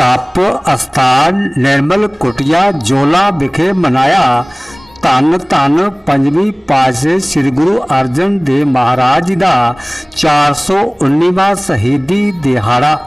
ਤਪ ਅਸਥਾਨ, ਨਿਰਮਲ ਕੁਟਿਆ, ਜੋਲਾ ਵਿਖੇ ਮਨਾਇਆ। ਧੰਨ ਧੰਨ ਪੰਜਵੀਂ ਪਾਤਸ਼ਾਹ ਸ੍ਰੀ ਗੁਰੂ ਅਰਜਨ ਦੇਵ ਮਹਾਰਾਜ ਜੀ ਦਾ 419ਵਾਂ ਸ਼ਹੀਦੀ ਦਿਹਾੜਾ।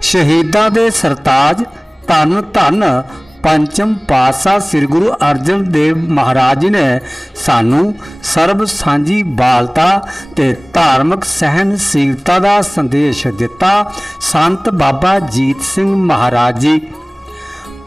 ਸ਼ਹੀਦਾਂ ਦੇ ਸਰਤਾਜ ਧੰਨ ਧੰਨ ਪੰਚਮ ਪਾਤਸ਼ਾਹ ਸ੍ਰੀ ਗੁਰੂ ਅਰਜਨ ਦੇਵ ਮਹਾਰਾਜ ਜੀ ਨੇ ਸਾਨੂੰ ਸਰਬ ਸਾਂਝੀ ਬਾਲਤਾ ਤੇ ਧਾਰਮਿਕ ਸਹਿਨਸ਼ੀਲਤਾ ਦਾ ਸੰਦੇਸ਼ ਦਿੱਤਾ। ਸੰਤ ਬਾਬਾ ਜੀਤ ਸਿੰਘ ਮਹਾਰਾਜ ਜੀ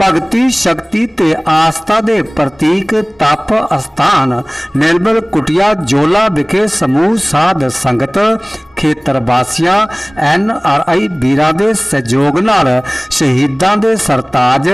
ਭਗਤੀ, ਸ਼ਕਤੀ ਤੇ ਆਸਥਾ ਦੇ ਪ੍ਰਤੀਕ ਤਪ ਅਸਥਾਨ, ਨਿਰਮਲ ਕੁਟਿਆ ਜੋਲਾ ਵਿਖੇ ਸਮੂਹ ਸਾਧ ਸੰਗਤ ਖੇਤਰ ਵਾਸੀਆਂ ਐਨ ਆਰ ਆਈ ਵੀਰਾਂ ਦੇ ਸਹਿਯੋਗ ਨਾਲ ਸ਼ਹੀਦਾਂ ਦੇ ਸਰਤਾਜ,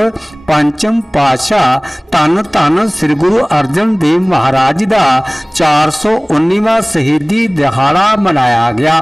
ਪੰਚਮ ਪਾਤਸ਼ਾਹ, ਧੰਨ ਧੰਨ ਸ੍ਰੀ ਗੁਰੂ ਅਰਜਨ ਦੇਵ ਮਹਾਰਾਜ ਜੀ ਦਾ 419ਵਾਂ ਸ਼ਹੀਦੀ ਦਿਹਾੜਾ ਮਨਾਇਆ ਗਿਆ।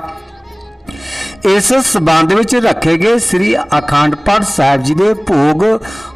ਇਸ ਸਬੰਧ ਵਿੱਚ ਰੱਖੇ ਗਏ ਸ੍ਰੀ ਅਖੰਡ ਪਾਠ ਸਾਹਿਬ ਜੀ ਦੇ ਭੋਗ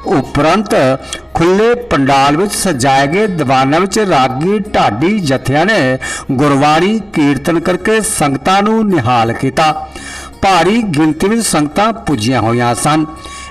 ਉਪਰੰਤ ਖੁੱਲੇ ਪੰਡਾਲ ਵਿੱਚ ਸਜਾਏ ਗਏ ਦੀਵਾਨਾਂ ਵਿੱਚ ਰਾਗੀ ਢਾਡੀ ਜਥਿਆਂ ਨੇ ਗੁਰਬਾਣੀ ਕੀਰਤਨ ਕਰਕੇ ਸੰਗਤਾਂ ਨੂੰ ਨਿਹਾਲ ਕੀਤਾ। ਭਾਰੀ ਗਿਣਤੀ ਵਿੱਚ ਸੰਗਤਾਂ ਪੁੱਜੀਆਂ ਹੋਈਆਂ ਸਨ।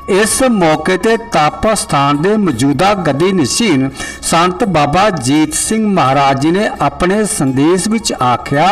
ਇਸ ਮੌਕੇ ਤੇ ਤਪ ਸਥਾਨ ਦੇ ਮੌਜੂਦਾ ਗੱਦੀ ਨਸ਼ੀਨ ਸੰਤ ਬਾਬਾ ਜੀਤ ਸਿੰਘ ਮਹਾਰਾਜ ਜੀ ਨੇ ਆਪਣੇ ਸੰਦੇਸ਼ ਵਿੱਚ ਆਖਿਆ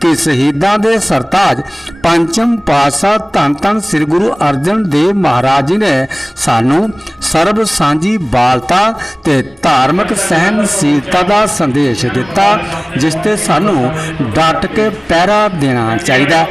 ਕਿ ਸ਼ਹੀਦਾਂ ਦੇ ਸਰਤਾਜ ਪੰਚਮ ਪਾਤਸ਼ਾਹ ਧੰਨ ਧੰਨ ਸ੍ਰੀ ਗੁਰੂ ਅਰਜਨ ਦੇਵ ਮਹਾਰਾਜ ਜੀ ਨੇ ਸਾਨੂੰ ਸਰਬ ਸਾਂਝੀ ਬਾਲਤਾ ਤੇ ਧਾਰਮਿਕ ਸਹਿਨਸ਼ੀਲਤਾ ਦਾ ਸੰਦੇਸ਼ ਦਿੱਤਾ, ਜਿਸ ਤੇ ਸਾਨੂੰ ਡਟ ਕੇ ਪਹਿਰਾ ਦੇਣਾ ਚਾਹੀਦਾ।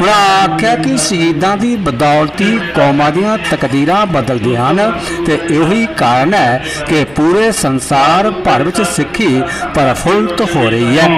ਉਹਨਾਂ ਆਖਿਆ ਕਿ ਸ਼ਹੀਦਾਂ ਦੀ ਬਦੌਲਤੀ ਕੌਮਾਂ ਦੀਆਂ ਤਕਦੀਰਾਂ ਬਦਲਦੀਆਂ ਹਨ ਤੇ ਇਹੀ ਕਾਰਨ ਹੈ ਕਿ ਪੂਰੇ ਸੰਸਾਰ ਭਰ ਵਿੱਚ ਸਿੱਖੀ ਪ੍ਰਫੁੱਲਤ ਹੋ ਰਹੀ ਹੈ।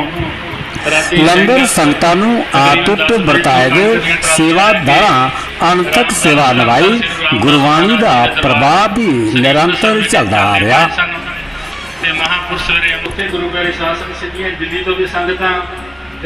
ਲੰਗਰ ਸੰਗਤਾਂ ਨੂੰ ਆਤੁੱਟ ਵਰਤਾਏ ਗਏ ਸੇਵਾਦਾਰਾਂ ਅਨੰਤਕ ਸੇਵਾ ਨਿਭਾਈ, ਗੁਰਬਾਣੀ ਦਾ ਪ੍ਰਭਾਵ ਵੀ ਨਿਰੰਤਰ ਚੱਲਦਾ ਆ ਰਿਹਾ। ਤੇ ਮਹਾਂਪੁਰਸ਼ ਸਵੇਰੇ ਉੱਥੇ ਗੁਰੂ ਪਿਆਰੇ ਸ਼ਾਸਨ ਸਿੱਧੀਆਂ ਦਿੱਲੀ ਤੋਂ ਵੀ ਸੰਗਤਾਂ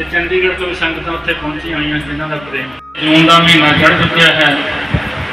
ਤੇ ਚੰਡੀਗੜ੍ਹ ਤੋਂ ਵੀ ਸੰਗਤਾਂ ਉੱਥੇ ਪਹੁੰਚੀਆਂ ਹੋਈਆਂ ਜਿਨ੍ਹਾਂ ਦਾ ਪ੍ਰੇਮ ਜੂਨ ਦਾ ਮਹੀਨਾ ਚੜ੍ਹ ਚੁੱਕਿਆ ਹੈ।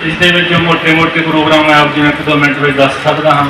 ਇਸ ਦੇ ਵਿੱਚ ਜੋ ਮੋਟੇ-ਮੋਟੇ ਪ੍ਰੋਗਰਾਮ ਹੈ ਆਪ ਜੀ ਨੂੰ ਇੱਕ ਮਿੰਟ ਵਿੱਚ ਦੱਸ ਸਕਦਾ ਹਾਂ।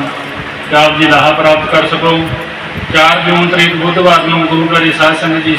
ਕਿ ਆਪ ਜੀ ਲਾਹਾ ਪ੍ਰਾਪਤ ਕਰ ਸਕੋ। 4 ਜੂਨ ਤਰੀਕ ਬੁੱਧਵਾਰ ਨੂੰ ਗੁਰੂ ਘਰੀ ਸਾਹਿਬ ਸੰਗਤ ਜੀ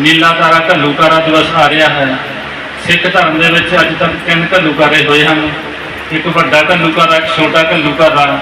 ਨੀਲਾ ਤਾਰਾ ਘੱਲੂਕਾਰਾ ਦਿਵਸ ਆ ਰਿਹਾ ਹੈ। ਸਿੱਖ ਧਰਮ ਦੇ ਵਿੱਚ ਅੱਜ ਤੱਕ ਤਿੰਨ ਘੱਲੂਕਾਰੇ ਹੋਏ ਹਨ। ਇੱਕ ਵੱਡਾ ਘੱਲੂਕਾਰਾ ਇੱਕ ਛੋਟਾ ਘੱਲੂਕਾਰਾ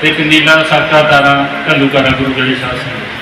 ਤੇ ਇੱਕ ਨੀਲਾ ਸਾਕਾ ਤਾਰਾ ਘੱਲੂਕਾਰਾ ਗੁਰੂ ਘਰੀ ਸਾਧ ਸੰਗਤ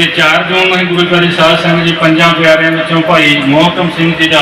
ਤੇ 4 ਜੂਨ ਨੂੰ ਹੀ ਗੁਰੂ ਗੜੀ ਸਾਹਿਬ ਸਿੰਘ ਜੀ ਪੰਜਾਂ ਪਿਆਰਿਆਂ ਵਿੱਚੋਂ ਭਾਈ ਮੋਹਕਮ ਸਿੰਘ ਜੀ ਦਾ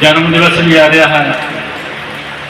ਜਨਮ ਦਿਵਸ ਵੀ ਆ ਰਿਹਾ ਹੈ।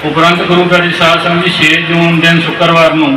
ਉਪਰੰਤ ਗੁਰੂ ਗੜੀ ਸਾਹਿਬ ਸਿੰਘ ਜੀ 6 ਜੂਨ ਦਿਨ ਸ਼ੁੱਕਰਵਾਰ ਨੂੰ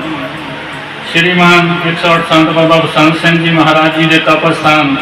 ਸ਼੍ਰੀਮਾਨ 108 ਸੰਤ ਬਾਬਾ ਬਸੰਤ ਸਿੰਘ ਜੀ ਮਹਾਰਾਜ ਜੀ ਦੇ ਤਪ ਸਥਾਨ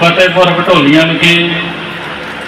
ਫਤਿਹਪੁਰ ਭਟੋਲੀਆਂ ਵਿਖੇ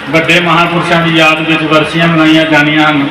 ਵੱਡੇ ਮਹਾਪੁਰਸ਼ਾਂ ਦੀ ਯਾਦ ਵਿੱਚ ਵਰਸੀਆਂ ਮਨਾਈਆਂ ਜਾਣੀਆਂ ਹਨ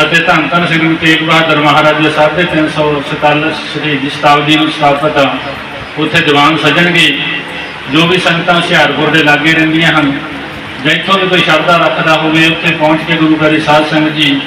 ਅਤੇ ਧੰਨ ਧੰਨ ਸ੍ਰੀ ਗੁਰੂ ਤੇਗ ਬਹਾਦਰ ਮਹਾਰਾਜ ਦੇ 347 ਸ਼ਹੀਦੀ ਸ਼ਤਾਬਦੀ ਨੂੰ ਸਥਾਪਿਤ ਉੱਥੇ ਦੀਵਾਨ ਸਜਣਗੇ, ਜੋ ਵੀ ਸੰਗਤਾਂ ਹੁਸ਼ਿਆਰਪੁਰ ਦੇ ਲਾਗੇ ਰਹਿੰਦੀਆਂ ਹਨ ਜਿੱਥੋਂ ਵੀ ਕੋਈ ਸ਼ਰਧਾ ਰੱਖਦਾ ਹੋਵੇ, ਉੱਥੇ ਪਹੁੰਚ ਕੇ ਗੁਰੂ ਗਰੀ ਸਾਧ ਸੰਗਤ ਜੀ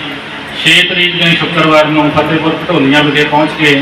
6 ਤਰੀਕ ਨੂੰ ਸ਼ੁੱਕਰਵਾਰ ਨੂੰ ਫਤਿਹਪੁਰ ਭਟੋਲੀਆਂ ਵਿਖੇ ਪਹੁੰਚ ਕੇ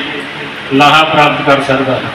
ਲਾਹਾ ਪ੍ਰਾਪਤ ਕਰ ਸਕਦਾ ਹੈ।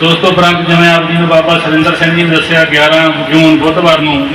ਸੋ ਉਸ ਤੋਂ ਉਪਰੰਤ ਜਿਵੇਂ ਆਪ ਜੀ ਨੂੰ ਬਾਬਾ ਸੁਰਿੰਦਰ ਸਿੰਘ ਜੀ ਨੇ ਦੱਸਿਆ 11 ਜੂਨ ਬੁੱਧਵਾਰ ਨੂੰ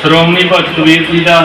ਸ਼੍ਰੋਮਣੀ ਭਗਤ ਕਬੀਰ ਜੀ ਦਾ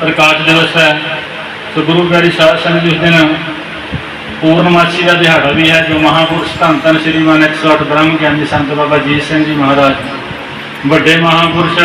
ਪ੍ਰਕਾਸ਼ ਦਿਵਸ ਹੈ। ਸੋ ਗੁਰੂ ਪਿਆਰੀ ਸਾਧ ਸੰਗਤ ਜੀ ਉਸ ਦਿਨ ਪੂਰਨਮਾਸ਼ੀ ਦਾ ਦਿਹਾੜਾ ਵੀ ਹੈ, ਜੋ ਮਹਾਪੁਰਸ਼ ਧੰਨ ਧੰਨ ਸ੍ਰੀ ਸ਼੍ਰੀਮਾਨ 108 ਬ੍ਰਹਮ ਗਿਆਨੀ ਸੰਤ ਬਾਬਾ ਜੀਤ ਸਿੰਘ ਜੀ ਮਹਾਰਾਜ, ਵੱਡੇ ਮਹਾਪੁਰਸ਼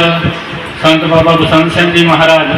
ਸੰਤ ਬਾਬਾ ਬਸੰਤ ਸਿੰਘ ਜੀ ਮਹਾਰਾਜ,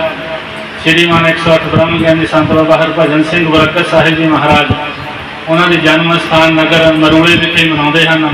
ਸ੍ਰੀ ਸ਼੍ਰੀਮਾਨ 108 ਬ੍ਰਹਮ ਗਿਆਨੀ ਸੰਤ ਬਾਬਾ ਹਰਭਜਨ ਸਿੰਘ ਵਰਕਰ ਸਾਹਿਬ ਜੀ ਮਹਾਰਾਜ, ਉਹਨਾਂ ਦੇ ਜਨਮ ਸਥਾਨ ਨਗਰ ਮਰੂਲੇ ਵਿਖੇ ਮਨਾਉਂਦੇ ਹਨ।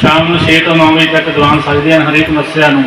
ਸ਼ਾਮ ਨੂੰ 6 ਤੋਂ 9 ਵਜੇ ਤੱਕ ਦੀਵਾਨ ਸਜਦੇ ਹਨ ਹਰੇਕ ਮੱਸਿਆ ਨੂੰ।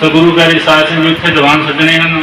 ਸੋ ਗੁਰੂ ਪਿਆਰੇ ਸਾਹਿਬ ਸਿੰਘ ਜੀ ਉੱਥੇ ਦੀਵਾਨ ਸੱਜਣੇ ਹਨ।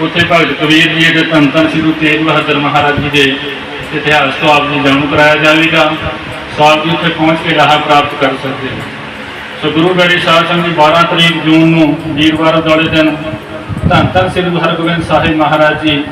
ਉੱਥੇ ਭਗਤ ਕਬੀਰ ਜੀ ਦੇ ਧੰਨ ਧੰਨ ਸ੍ਰੀ ਗੁਰੂ ਤੇਗ ਬਹਾਦਰ ਮਹਾਰਾਜ ਜੀ ਦੇ ਇਤਿਹਾਸ ਤੋਂ ਆਪ ਜੀ ਜਾਣੂ ਕਰਾਇਆ ਜਾਵੇਗਾ, ਸੋ ਆਪ ਜੀ ਉੱਥੇ ਪਹੁੰਚ ਕੇ ਲਾਹਾ ਪ੍ਰਾਪਤ ਕਰ ਸਕਦੇ ਹੋ। ਸੋ ਗੁਰੂ ਪਿਆਰੇ ਸਾਹਿਬ ਸੰਗਤ ਜੀ 12 ਤਰੀਕ ਜੂਨ ਨੂੰ ਵੀਰਵਾਰ ਵਾਲੇ ਦਿਨ ਧੰਨ ਧੰਨ ਸ੍ਰੀ ਗੁਰੂ ਹਰਗੋਬਿੰਦ ਸਾਹਿਬ ਮਹਾਰਾਜ ਜੀ,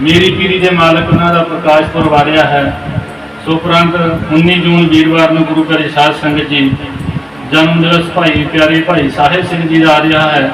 ਮੇਰੀ ਪੀਰੀ ਦੇ ਮਾਲਕ ਉਹਨਾਂ ਦਾ ਪ੍ਰਕਾਸ਼ ਪੁਰਬ ਆ ਰਿਹਾ ਹੈ। ਸੋ ਉਪਰੰਤ 19 ਜੂਨ ਵੀਰਵਾਰ ਨੂੰ ਗੁਰੂ ਪਿਆਰੇ ਸਾਹਿਬ ਸੰਗਤ ਜੀ ਜਨਮ ਦਿਵਸ ਭਾਈ ਪਿਆਰੇ ਭਾਈ ਸਾਹਿਬ ਸਿੰਘ ਜੀ ਦਾ ਆ ਰਿਹਾ ਹੈ।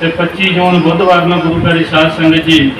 ਤੇ 25 ਜੂਨ ਬੁੱਧਵਾਰ ਨੂੰ ਗੁਰੂ ਪਿਆਰੀ ਸਾਹਿਬ ਸੰਗਤ ਜੀ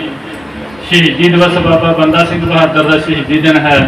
ਸ਼ਹੀਦੀ ਦਿਵਸ ਬਾਬਾ ਬੰਦਾ ਸਿੰਘ ਬਹਾਦਰ ਦਾ ਸ਼ਹੀਦੀ ਦਿਨ ਹੈ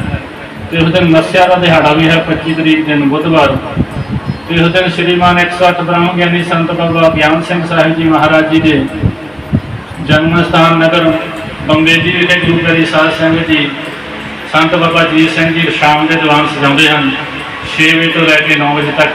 ਤੇ ਉਸ ਦਿਨ ਮੱਸਿਆ ਦਾ ਦਿਹਾੜਾ ਵੀ ਹੈ 25 ਤਰੀਕ ਦਿਨ ਬੁੱਧਵਾਰ। ਤੇ ਉਸ ਦਿਨ ਸ਼੍ਰੀਮਾਨ 108 ਬ੍ਰਹਮ ਗਿਆਨੀ ਸੰਤ ਬਾਬਾ ਗਿਆਨ ਸਿੰਘ ਸਾਹਿਬ ਜੀ ਮਹਾਰਾਜ ਜੀ ਦੇ ਜਨਮ ਸਥਾਨ ਨਗਰ ਬੰਬੇ ਦੀ ਵਿਖੇ ਗੁਰੂ ਪਿਆਰੀ ਸਾਹਿਬ ਸੰਗਤ ਜੀ, ਸੰਤ ਬਾਬਾ ਜੀਤ ਸਿੰਘ ਜੀ ਸ਼ਾਮ ਦੇ ਦੀਵਾਨ ਸਜਾਉਂਦੇ ਹਨ। 6 ਵਜੇ ਤੋਂ ਲੈ ਕੇ 9 ਵਜੇ ਤੱਕ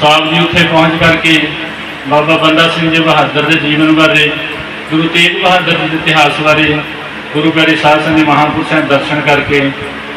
ਸਾਹਿਬ ਜੀ ਉੱਥੇ ਪਹੁੰਚ ਕਰਕੇ ਬਾਬਾ ਬੰਦਾ ਸਿੰਘ ਜੀ ਬਹਾਦਰ ਦੇ ਜੀਵਨ ਬਾਰੇ ਗੁਰੂ ਤੇਗ ਬਹਾਦਰ ਜੀ ਦੇ ਇਤਿਹਾਸ ਬਾਰੇ, ਗੁਰੂ ਪਿਆਰੇ ਸਾਹਿਬ ਸੰਗਤ ਦੇ ਮਹਾਂਪੁਰਸ਼ਾਂ ਦੇ ਦਰਸ਼ਨ ਕਰਕੇ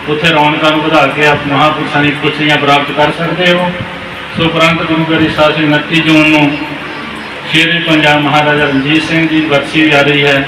ਉੱਥੇ ਰੌਣਕਾਂ ਨੂੰ ਵਧਾ ਕੇ ਆਪ ਮਹਾਂਪੁਰਸ਼ਾਂ ਦੀ ਕੁਛੀਆਂ ਪ੍ਰਾਪਤ ਕਰ ਸਕਦੇ ਹੋ। ਸੋ ਉਪਰੰਤ ਗੁਰੂ ਪਿਆਰੇ ਸਾਹਿਬ ਸੰਗਤ 29 ਜੂਨ ਨੂੰ ਸ਼ੇਰੇ ਪੰਜਾਬ ਮਹਾਰਾਜਾ ਰਣਜੀਤ ਸਿੰਘ ਜੀ ਵਰਸੀ ਬਰਸੀ ਵੀ ਆ ਰਹੀ ਹੈ,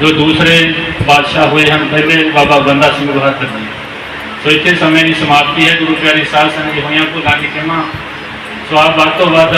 ਜੋ ਦੂਸਰੇ ਬਾਦਸ਼ਾਹ ਹੋਏ ਹਨ, ਪਹਿਲੇ ਬਾਬਾ ਬੰਦਾ ਸਿੰਘ ਬਹਾਦਰ ਜੀ। ਸੋ ਇੱਥੇ ਸਮੇਂ ਦੀ ਸਮਾਪਤੀ ਹੈ। ਗੁਰੂ ਪਿਆਰੀ ਸਾਹਿਬ ਸੰਗਤ ਜੀ ਹੋਈਆਂ ਭੁੱਲਾਂ ਦੀ ਖਿਮਾ। ਸੋ ਆਪ ਵੱਧ ਤੋਂ ਵੱਧ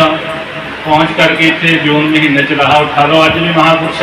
ਪਹੁੰਚ ਕਰਕੇ ਇੱਥੇ ਜੂਨ ਮਹੀਨੇ ਚ ਲਾਹਾ ਉਠਾ ਲਓ। ਅੱਜ ਵੀ ਮਹਾਂਪੁਰਸ਼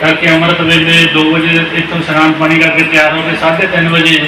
ਕਰਕੇ ਅੰਮ੍ਰਿਤ ਵੇਲੇ 2 ਵਜੇ ਇੱਥੋਂ ਸ਼ਨਾਨ ਪਾਣੀ ਕਰਕੇ ਤਿਆਰ ਹੋ ਕੇ 3:30 ਵਜੇ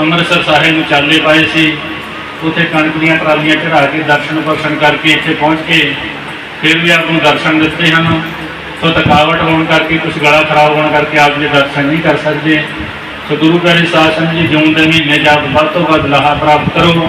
ਅੰਮ੍ਰਿਤਸਰ ਸਾਹਿਬ ਨੂੰ ਚਾਲੇ ਪਾਏ ਸੀ। ਉੱਥੇ ਕਣਕ ਦੀਆਂ ਟਰਾਲੀਆਂ ਚੜਾ ਕੇ ਦਰਸ਼ਨ ਪਰਸ਼ਨ ਕਰਕੇ ਇੱਥੇ ਪਹੁੰਚ ਕੇ ਫਿਰ ਵੀ ਆਪ ਨੂੰ ਦਰਸ਼ਨ ਦਿੱਤੇ ਹਨ। ਸੋ ਥਕਾਵਟ ਹੋਣ ਕਰਕੇ ਕੁਝ ਗਲਾ ਖਰਾਬ ਹੋਣ ਕਰਕੇ ਆਪ ਜੀ ਦਰਸ਼ਨ ਨਹੀਂ ਕਰ ਸਕਦੇ। ਸੋ ਗੁਰੂ ਘਰ ਸਾਧ ਸੰਗਤ ਜੀ, ਜੂਨ ਦੇ ਮਹੀਨੇ 'ਚ ਆਪ ਵੱਧ ਤੋਂ ਵੱਧ ਲਾਹਾ ਪ੍ਰਾਪਤ ਕਰੋ।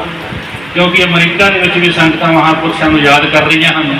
ਕਿਉਂਕਿ ਅਮਰੀਕਾ ਦੇ ਵਿੱਚ ਵੀ ਸੰਗਤਾਂ ਮਹਾਂਪੁਰਸ਼ਾਂ ਨੂੰ ਯਾਦ ਕਰ ਰਹੀਆਂ ਹਨ।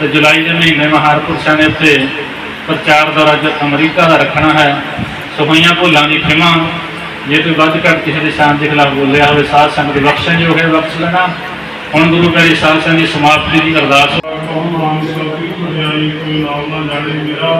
ਤੇ ਜੁਲਾਈ ਦੇ ਮਹੀਨੇ ਮਹਾਂਪੁਰਸ਼ਾਂ ਨੇ ਉੱਥੇ ਪ੍ਰਚਾਰ ਦਾ ਜੋ ਅਮਰੀਕਾ ਦਾ ਰੱਖਣਾ ਹੈ ਸੋ ਭੁੱਲਾਂ ਦੀ ਖਿਮਾ, ਜੇ ਕੋਈ ਵੱਧ ਘੱਟ ਕਿਸੇ ਦੇ ਸ਼ਾਨ ਦੇ ਖਿਲਾਫ ਬੋਲਿਆ ਹੋਵੇ, ਸਾਧ ਸੰਗਤ ਦੇ ਬਖਸ਼ਣ ਜੋ ਹੈ, ਬਖਸ਼ ਲੈਣਾ। ਹੁਣ ਗੁਰੂ ਪਿਆਰੇ ਸਾਧ ਸੰਗਤ ਦੀ ਸਮਾਪਤੀ ਦੀ ਅਰਦਾਸ ਕੌਣ ਨਾਮ ਸਭੀ ਵਡਿਆਈ ਕੋਈ ਨਾਮ ਨਾ ਜਾਣੇ ਮੇਰਾ।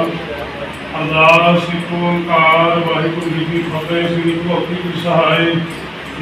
ਅਰਦਾਸ ਇੱਕ ਓੰਕਾਰ, ਵਾਹਿਗੁਰੂ ਜੀ ਕੀ ਫਤਿਹ, ਸ੍ਰੀ ਭਗਵਤੀ ਜੀ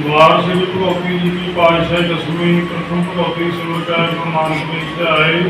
ਵਾਰ ਸ੍ਰੀ ਭਗਵਤੀ ਜੀ ਕੀ ਪਾਤਸ਼ਾਹ ਦਸਵੀਂ ਪ੍ਰਥਮ ਭਗਵਤੀ ਸਰਵਕਾਰ ਗੁਰੂ ਨਾਨਕ ਦੇਵ ਆਏ।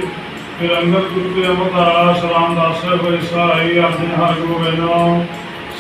ਫਿਰ ਅੰਗਦ ਗੁਰੂ ਦੇ ਅਵਤਾਰ ਰਾਮਦਾਸ ਸਾਹਿਬ ਸਹਾਇ ਅਰਜਨ ਹਰਿ ਗੋਬਿੰਦ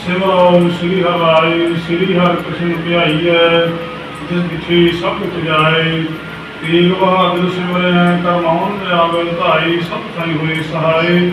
ਸਿਮਰੋ ਸ੍ਰੀ ਹਰਿ ਸ੍ਰੀ ਹਰਿ ਕ੍ਰਿਸ਼ਨ ਧਿਆਈਐ ਜਿਸ ਵਿਖੇ ਸਭ ਕੁਝ ਜਾਏ। ਤੇਗ ਬਹਾਦਰ ਸਿਮਰੈ ਕਰਮਾਉਣ ਆਵੇ ਧਾਈ ਸਭ ਥਾਈ ਹੋਏ ਸਹਾਈ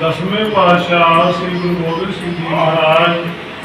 ਦਸਵੇਂ ਪਾਤਸ਼ਾਹ ਸ੍ਰੀ ਗੁਰੂ ਗੋਬਿੰਦ ਸਿੰਘ ਜੀ ਮਹਾਰਾਜ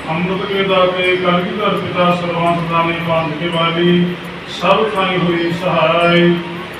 ਅੰਮ੍ਰਿਤ ਕੇ ਦਾਤੇ ਕਲਗੀ ਧਰ ਪਿਤਾ ਸਰਵਾਂ ਸਦਾ ਨੇ ਕੇ ਵਾਲੀ, ਸਭ ਥਾਈ ਹੋਈ ਸਹਾਈ,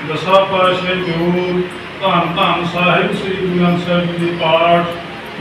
ਦਸਾ ਪਾਤਸ਼ਾਹ ਜੋ ਧੰਨ ਧੰਨ ਸਾਹਿਬ ਸ੍ਰੀ ਗੁਰੂ ਗ੍ਰੰਥ ਸਾਹਿਬ ਜੀ ਦੇ ਪਾਠ,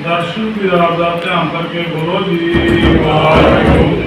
ਦਰਸ਼ਨ ਵਿਰਾਜ ਦਾ ਧਿਆਨ ਕਰਕੇ ਬੋਲੋ ਜੀ, ਵਾਹਿਗੁਰੂ।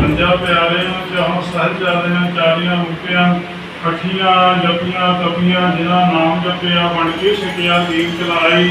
ਪੰਜਾ ਪਿਆਰਿਆਂ ਚਾਹਾਂ ਸਾਹਿਬਜ਼ਾਦਿਆਂ ਚਾਲੀਆਂ ਮੁਕਤਿਆਂ ਇਕੱਠੀਆਂ ਜਪੀਆਂ, ਤਪੀਆਂ ਜਿਹਨਾਂ ਨਾਮ ਜਪਿਆ, ਬਣ ਕੇ ਸਿਕਿਆ ਦੀਨ ਚਲਾਈ।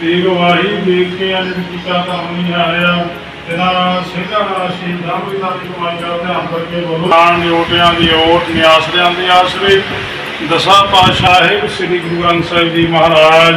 ਤੇਗ ਵਾਹੀ ਦੇਖ ਕੇ ਅਨੰਦ ਕੀਤਾ ਧਰਮ ਨਹੀਂ ਹਾਰਿਆ। ਤਿਨਾਂ ਸਿੰਘਾਂ ਨਾਲ ਸ਼ਹੀਦਾਂ ਵੀ ਦਾ ਕਮਾਈ ਦਾ ਧਿਆਨ ਕਰਕੇ ਬੋਲੋ। ਨਾਨ ਨਿਓਟਿਆਂ ਦੀ ਓਟ ਨਿਆਸਰਿਆਂ ਦੇ ਆਸਰੇ ਦਸਾਂ ਪਾਤਸ਼ਾਹ ਸ੍ਰੀ ਗੁਰੂ ਗ੍ਰੰਥ ਸਾਹਿਬ ਜੀ ਮਹਾਰਾਜ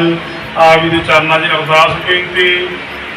ਆਪ ਜੀ ਦੇ ਚਰਨਾਂ 'ਚ ਅਰਦਾਸ ਕੀਤੀ।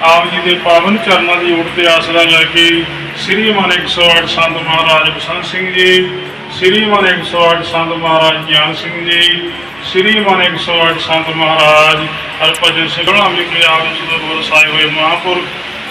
ਆਪ ਜੀ ਦੇ ਪਾਵਨ ਚਰਨਾਂ ਦੀ ਓਟ ਤੇ ਆਸਰਾ ਲੈ ਕੇ ਸ੍ਰੀ ਮਨ 108 ਸੰਤ ਮਹਾਰਾਜ ਬਸੰਤ ਸਿੰਘ ਜੀ, ਸ੍ਰੀ ਮਨ 108 ਸੰਤ ਮਹਾਰਾਜ ਗਿਆਨ ਸਿੰਘ ਜੀ, ਸ੍ਰੀ ਮਨ 108 ਸੰਤ ਮਹਾਰਾਜ ਹਰਭਜਨ ਸਿੰਘ ਗੁਲਾਮੀ ਕੇ ਆਪ ਜੀ ਦੇ ਬੋਲ ਸਾਏ ਹੋਏ ਮਹਾਂਪੁਰਖ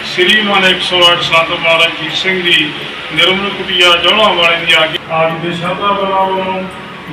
ਸ੍ਰੀ ਮਨ 108 ਸੰਤ ਮਹਾਰਾਜ ਜੀਤ ਸਿੰਘ ਜੀ, ਨਿਰਮਲ ਕੁਟਿਆ ਜੋਲਾ ਵਾਲੇ ਦੀ ਆਗੇ ਆਪ ਜੀ ਦੇ ਸ਼ਰਧਾ ਬਣਾਉਣ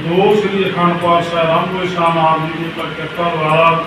ਦੋ ਸ੍ਰੀ ਅਖੰਡ ਪਾਤਸ਼ਾਹ ਰਾਮਗੋਇ ਸ਼ਾਨ ਆਪ ਦੀ ਪ੍ਰਕਿਰਤਾ ਦੁਆਰਾ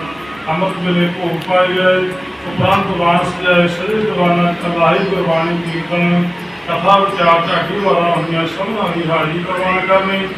ਅੰਮ੍ਰਿਤ ਵੇਲੇ ਭੋਗ ਪਾਏ ਗਏ। ਉਪਰੰਤ ਵਾਰਸ ਜਾਏ ਸਜੇ ਦੀਵਾਨਾ ਕਲਾਈ ਗੁਰਬਾਣੀ ਕੀਰਤਨ, ਕਥਾ ਵਿਚਾਰ ਝਾਕੀ ਵਾਲਾ ਹੋਈਆਂ ਸਭਨਾਂ ਦੀ ਹਾਜ਼ਰੀ ਪ੍ਰਵਾਨ ਕਰਨੀ,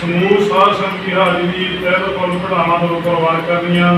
ਸਮੂਹ ਸਾਧ ਸੰਗਤ ਦੀ ਹਾਜ਼ਰੀ ਤਹਿਤ ਕੋਲ ਕਢਾਣਾ ਤੋਂ ਪ੍ਰਵਾਨ ਕਰਨੀਆਂ।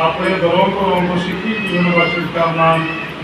ਆਪਣੇ ਦਰੋਂ ਘਰੋਂ ਸਿੱਖੀ ਜੀਵਨ ਬਖਸ਼ਿਸ਼ ਕਰਨਾ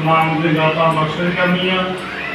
ਨਾਮ ਦੇ ਦਾਤਾ ਬਖਸ਼ਿਸ਼ ਕਰਨੀਆਂ।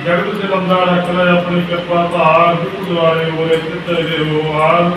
ਜਗਤ ਦੇ ਲੰਦਾ ਰੱਖ ਲੈ ਆਪਣੀ ਕਿਰਪਾ ਧਾਰ ਦੁੱਖ ਦੁਆਰੇ ਹੋਰੇ ਚਿੱਤੇ ਦੇ ਹੋਵਾਰ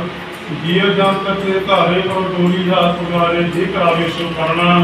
ਜੀਵ ਜੰਤ ਤੇ ਧਾਰੇ ਕਰੋ ਡੋਰੀ ਹੱਥ ਦੁਆਰੇ ਜੇ ਕਰਾਵੇ ਸੋ ਕਰਨਾ।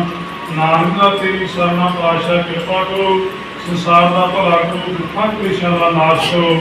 ਨਾਨਕ ਦਾ ਤੇਰੀ ਸਰਨਾ ਪਾਸ਼ਾ ਕਿਰਪਾ ਕਰੋ। ਸੰਸਾਰ ਦਾ ਭਲਾ ਕਰੋ, ਦੁੱਖਾਂ, ਕਲੇਸ਼ਾਂ ਦਾ ਨਾਸ਼ ਕਰੋ।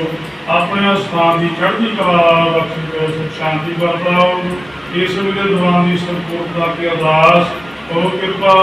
ਆਪਣੇ ਸਥਾਨ ਦੀ ਚੜ੍ਹਦੀ ਕਲਾ ਬਖਸ਼ ਸੁਖ ਸ਼ਾਂਤੀ ਵਰਤਾਓ ਇਸ ਵੇਲੇ ਦੁਆਨ ਦੀ ਸੰਪੂਰਨਤਾ ਕੀ ਅਰਦਾਸ ਕਰੋ ਕਿਰਪਾ।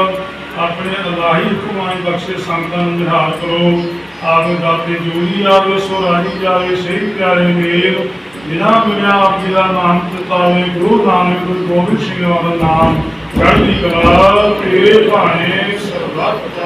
ਆਪਣੇ ਅਲਾਹੀ ਹੁਕਮਾਂ ਬਖਸ਼ੇ ਸੰਗਤਾਂ ਨੂੰ ਨਿਹਾਲ ਕਰੋ। ਆਪ ਦਾਤੇ ਜੋਗੀ ਆਵੇ ਸੋ ਰਾਜੀ ਜਾਵੇ, ਸਹੀ ਪਿਆਰੇ ਮੇਲ। ਬਿਨਾ ਬਿਨਾ ਆਪ ਜੀ ਦਾ ਨਾਮ ਚਿਤਾਵੇ ਗੁਰੂ ਨਾਨਕ ਗੁਰੂ ਗੋਬਿੰਦ ਸਿੰਘ ਵਾਲਾ ਨਾਮ ਚੜ੍ਹਦੀ ਕਲਾ ਤੇ ਭਾਣੇ ਸਰਬੱਤ